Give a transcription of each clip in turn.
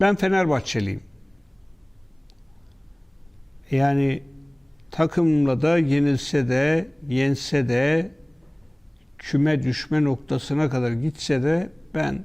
Ben Fenerbahçeliyim. Yani takımla da yenilse de yense de küme düşme noktasına kadar gitse de ben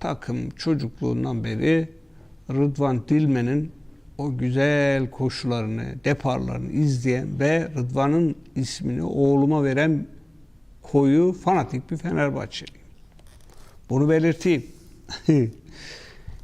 takım çocukluğundan beri Rıdvan Dilmen'in o güzel koşularını, deparlarını izleyen ve Rıdvan'ın ismini oğluma veren koyu fanatik bir Fenerbahçeliyim. Bunu belirteyim.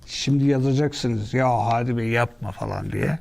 Şimdi yazacaksınız ya hadi bey yapma falan diye.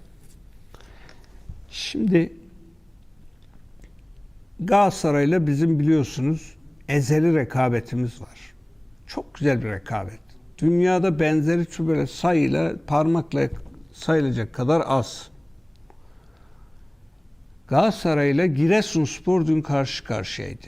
Şimdi Galatasaray'la bizim biliyorsunuz ezeli rekabetimiz var. Çok güzel bir rekabet. Dünyada benzeri şu böyle sayıyla parmakla sayılacak kadar az. Galatasaray'la Giresunspor dün karşı karşıyaydı.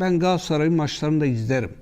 Ben Galatasaray'ın maçlarını da izlerim.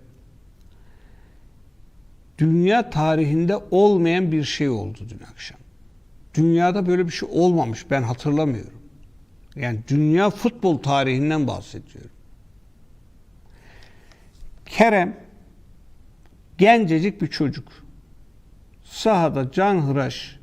Dünya tarihinde olmayan bir şey oldu dün akşam. Dünyada böyle bir şey olmamış ben hatırlamıyorum. Yani dünya futbol tarihinden bahsediyorum. Kerem gencecik bir çocuk. Sahada canhıraş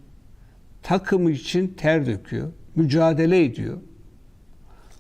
takımı için ter döküyor, mücadele ediyor.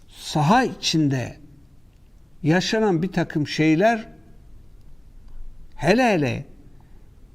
Saha içinde yaşanan bir takım şeyler hele hele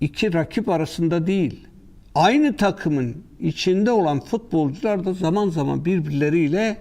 iki rakip arasında değil, aynı takımın içinde olan futbolcular da zaman zaman birbirleriyle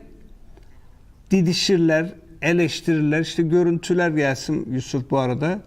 didişirler, eleştirirler. İşte görüntüler gelsin Yusuf bu arada.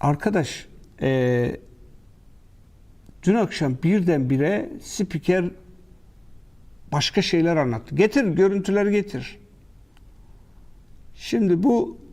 Arkadaş, e, dün akşam birdenbire spiker başka şeyler anlattı. Getir, görüntüleri getir. Şimdi bu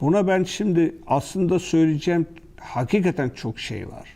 buna ben şimdi aslında söyleyeceğim hakikaten çok şey var.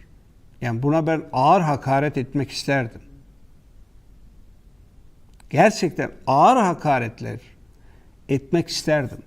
Yani buna ben ağır hakaret etmek isterdim. Gerçekten ağır hakaretler etmek isterdim.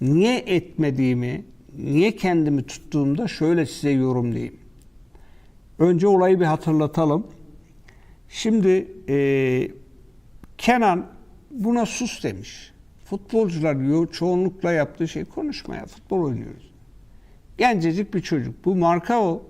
Niye etmediğimi, niye kendimi tuttuğumda şöyle size yorumlayayım. Önce olayı bir hatırlatalım. Şimdi e, Kenan buna sus demiş. Futbolcular diyor çoğunlukla yaptığı şey konuşmaya, futbol oynuyoruz. Gencecik bir çocuk. Bu marka o.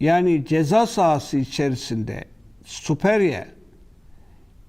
Yani ceza sahası içerisinde Süperye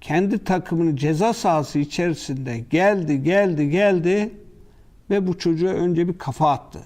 kendi takımının ceza sahası içerisinde geldi, geldi, geldi ve bu çocuğa önce bir kafa attı.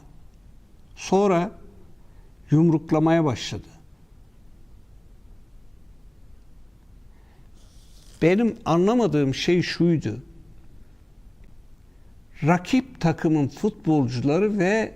Sonra yumruklamaya başladı. Benim anlamadığım şey şuydu. Rakip takımın futbolcuları ve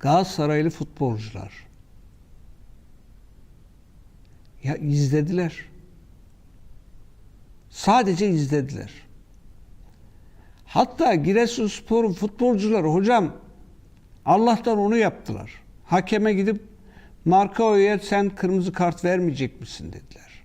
Galatasaraylı futbolcular. Ya izlediler. Sadece izlediler. Hatta Giresunspor'un futbolcuları hocam Allah'tan onu yaptılar. Hakeme gidip Markao'ya sen kırmızı kart vermeyecek misin dediler.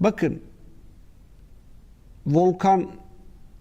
Bakın Volkan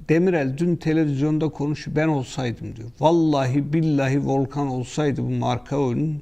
Demirel dün televizyonda konuşuyor. Ben olsaydım diyor. Vallahi billahi Volkan olsaydı bu marka oyunun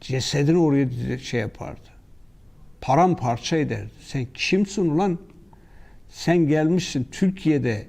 cesedini oraya şey yapardı. Paramparça ederdi. Sen kimsin ulan? Sen gelmişsin Türkiye'de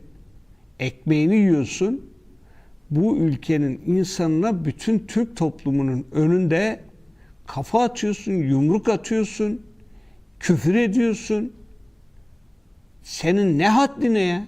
ekmeğini yiyorsun. Bu ülkenin insanına bütün Türk toplumunun önünde kafa atıyorsun, yumruk atıyorsun, küfür ediyorsun. Senin ne haddine ya?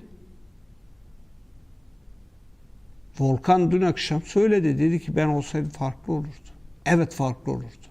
Volkan dün akşam söyledi. Dedi ki ben olsaydım farklı olurdu. Evet farklı olurdu.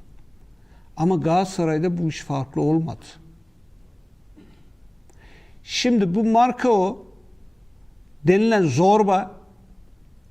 Ama Galatasaray'da bu iş farklı olmadı. Şimdi bu marka o denilen zorba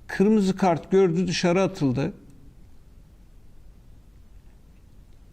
kırmızı kart gördü dışarı atıldı.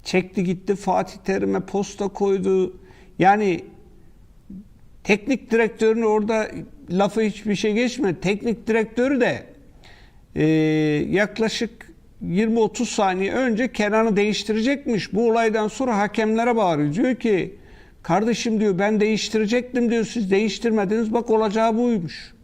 Çekti gitti Fatih Terim'e posta koydu. Yani teknik direktörün orada lafı hiçbir şey geçmedi. Teknik direktörü de e, yaklaşık 20-30 saniye önce Kenan'ı değiştirecekmiş. Bu olaydan sonra hakemlere bağırıyor. Diyor ki kardeşim diyor ben değiştirecektim diyor siz değiştirmediniz bak olacağı buymuş.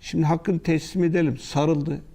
Şimdi hakkını teslim edelim. Sarıldı.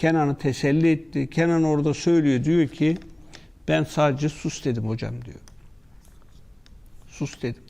Kenan'ı teselli etti. Kenan orada söylüyor diyor ki ben sadece sus dedim hocam diyor. Sus dedim.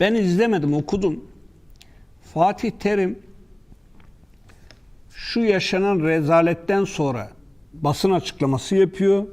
Ben izlemedim okudum. Fatih Terim şu yaşanan rezaletten sonra basın açıklaması yapıyor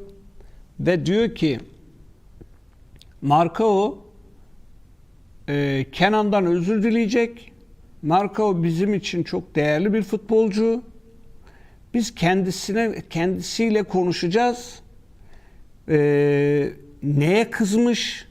ve diyor ki Marka o e, Kenan'dan özür dileyecek. Markao bizim için çok değerli bir futbolcu. Biz kendisine kendisiyle konuşacağız. E, neye kızmış?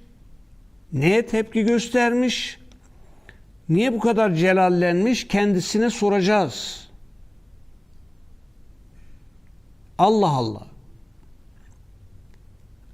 Neye tepki göstermiş? Niye bu kadar celallenmiş? Kendisine soracağız. Allah Allah.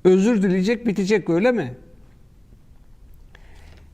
Özür dileyecek, bitecek öyle mi?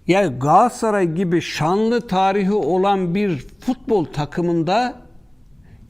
Yani Galatasaray gibi şanlı tarihi olan bir futbol takımında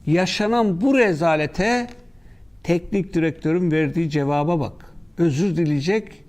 yaşanan bu rezalete teknik direktörün verdiği cevaba bak. Özür dileyecek,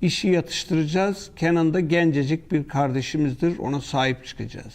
işi yatıştıracağız. Kenan'da gencecik bir kardeşimizdir, ona sahip çıkacağız.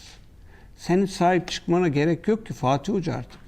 Senin sahip çıkmana gerek yok ki Fatih Hoca artık.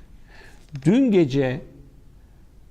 Dün gece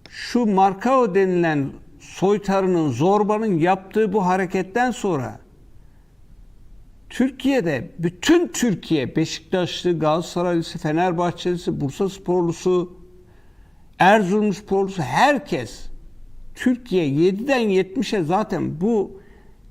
şu Markao denilen soytarının, zorbanın yaptığı bu hareketten sonra Türkiye'de bütün Türkiye Beşiktaşlı, Galatasaraylısı, Fenerbahçelisi, Bursa Sporlusu, Erzurum Sporlusu herkes Türkiye 7'den 70'e zaten bu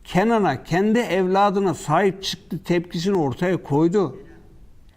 Kenan'a kendi evladına sahip çıktı tepkisini ortaya koydu.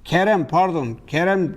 Kerem pardon Kerem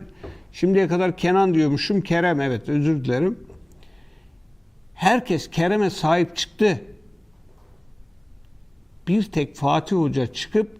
şimdiye kadar Kenan diyormuşum Kerem evet özür dilerim. Herkes Kerem'e sahip çıktı. Bir tek Fatih Hoca çıkıp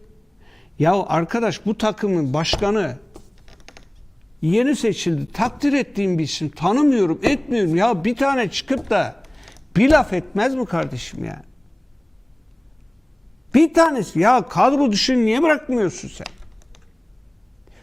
ya arkadaş bu takımın başkanı yeni seçildi. Takdir ettiğim bir isim. Tanımıyorum, etmiyorum. Ya bir tane çıkıp da bir laf etmez mi kardeşim ya? Bir tanesi ya kadro dışını niye bırakmıyorsun sen?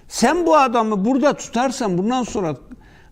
Sen bu adamı burada tutarsan bundan sonra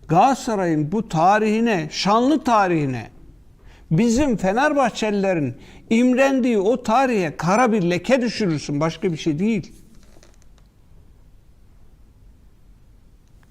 Galatasaray'ın bu tarihine, şanlı tarihine bizim Fenerbahçelilerin imrendiği o tarihe kara bir leke düşürürsün. Başka bir şey değil.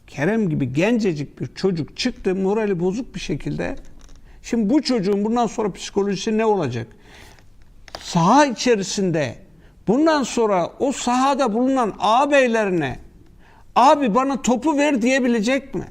Kerem gibi gencecik bir çocuk çıktı morali bozuk bir şekilde. Şimdi bu çocuğun bundan sonra psikolojisi ne olacak? Saha içerisinde bundan sonra o sahada bulunan ağabeylerine abi bana topu ver diyebilecek mi?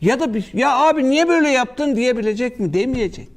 Ya da bir, ya abi niye böyle yaptın diyebilecek mi? Demeyecek.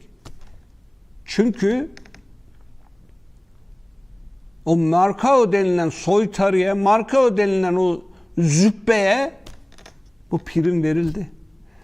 Çünkü o Markao denilen soytarıya, Markao denilen o züppeye bu prim verildi.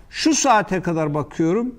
Şu saate kadar bakıyorum.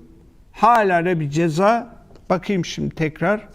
Hala ne bir ceza. Bakayım şimdi tekrar.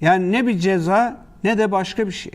Yani ne bir ceza ne de başka bir şey.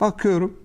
Bakıyorum.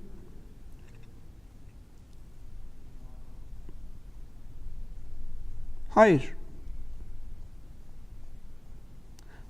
Hayır.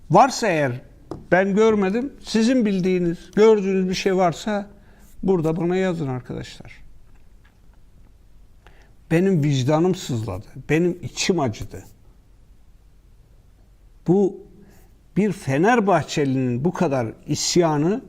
Varsa eğer ben görmedim, sizin bildiğiniz, gördüğünüz bir şey varsa burada bana yazın arkadaşlar. Benim vicdanım sızladı. Benim içim acıdı. Bu bir Fenerbahçelinin bu kadar isyanı,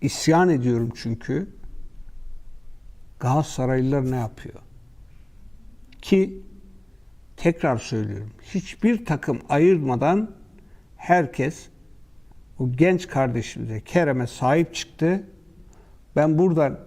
isyan ediyorum çünkü Galatasaraylılar ne yapıyor? Ki tekrar söylüyorum. Hiçbir takım ayırmadan herkes o genç kardeşimize Kerem'e sahip çıktı. Ben buradan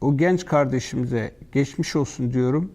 o genç kardeşimize geçmiş olsun diyorum.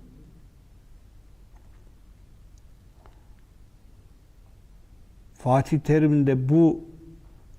Fatih Terim'in de bu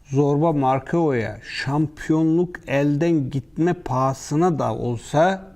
zorba Markao'ya şampiyonluk elden gitme pahasına da olsa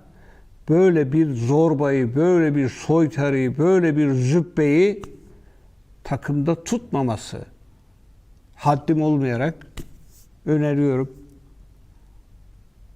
böyle bir zorbayı, böyle bir soytarıyı, böyle bir zübbeyi takımda tutmaması haddim olmayarak öneriyorum.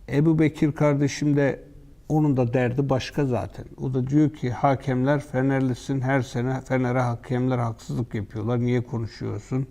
Ebu Bekir kardeşim de onun da derdi başka zaten. O da diyor ki hakemler Fenerlisin her sene Fener'e hakemler haksızlık yapıyorlar. Niye konuşuyorsun?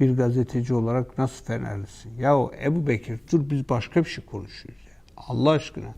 Bir gazeteci olarak nasıl Fenerlisin? Ya o Ebu Bekir dur biz başka bir şey konuşuyoruz ya. Allah aşkına.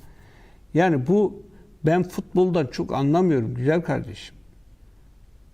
Yani bu ben futboldan çok anlamıyorum güzel kardeşim.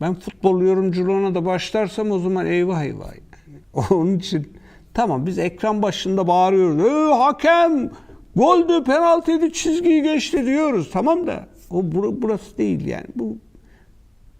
Ben futbol yorumculuğuna da başlarsam o zaman eyvah eyvah. Yani. Onun için tamam biz ekran başında bağırıyoruz. Ee, hakem goldü, penaltıydı, çizgiyi geçti diyoruz. Tamam da o burası değil yani. Bu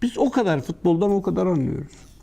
biz o kadar futboldan o kadar anlıyoruz.